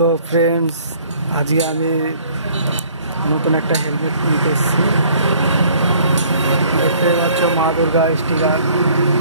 তো ফ্রেন্ডস আজকে আমি নতুন একটা হেলমেট নিতে এসেছি। দেখতে পাচ্ছ মা দুর্গা স্টিকার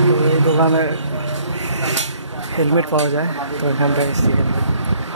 তো এই দোকানে হেলমেট পাওয়া যায়। তো এখান থেকে এসেছি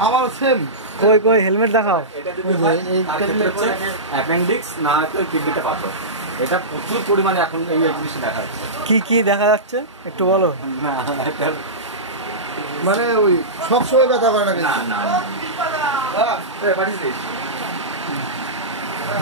আমার সেম কই কই হেলমেট দেখাও। অ্যাপেন্ডিক্স না কিডনিতে পাথর। এটা প্রচুর পরিমাণে এখন এই দেখা যাচ্ছে। কি কি দেখা যাচ্ছে? একটু বলো। না এটা মানে ওই সব সময় ব্যথা করে না?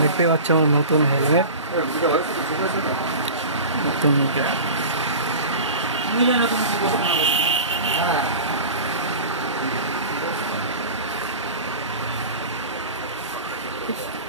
দেখতে পাচ্ছ আমার নতুন হেলমেট? নতুন হ্যাঁ।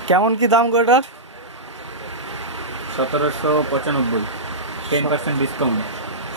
কেমন কি দাম গোটার সতেরোশো পঁচানব্বই। টেন পার্সেন্ট ডিসকাউন্ট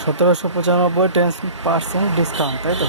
সতেরোশো পঁচানব্বই টেন পার্সেন্ট ডিসকাউন্ট তাই তো?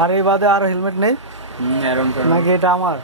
আর এই বাদে আর হেলমেট নেই? নাকি এটা আমার?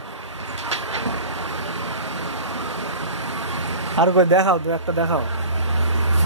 আর কই দেখাও দু একটা দেখাও।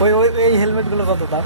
ওই ওই এই হেলমেটগুলো কত দাম?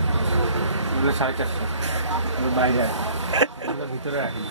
এগুলো সাড়ে চারশো। বাইরে ভিতরে রাখি।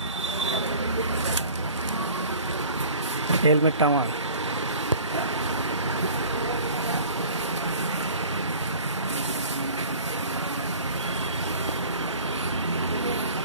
হেলমেটটা আমার।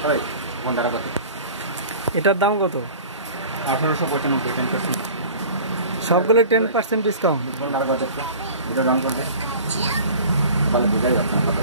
ওই, ফোনটা কত? এটার দাম কত? আঠারোশো পঁচানব্বই টেন পার্সেন্ট সবগুলো টেন পার্সেন্ট ডিসকাউন্ট ফোনটা কত এটা রং করবে। তাহলে বোঝাই যাচ্ছে না কথা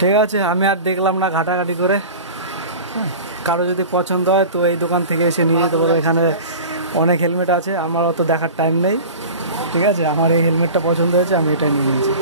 ঠিক আছে আমি আর দেখলাম না ঘাটাঘাটি করে। হ্যাঁ, কারও যদি পছন্দ হয় তো এই দোকান থেকে এসে নিয়ে যেতে পারো। এখানে অনেক হেলমেট আছে আমার অত দেখার টাইম নেই। ঠিক আছে আমার এই হেলমেটটা পছন্দ হয়েছে আমি এটাই নিয়ে নিয়েছি।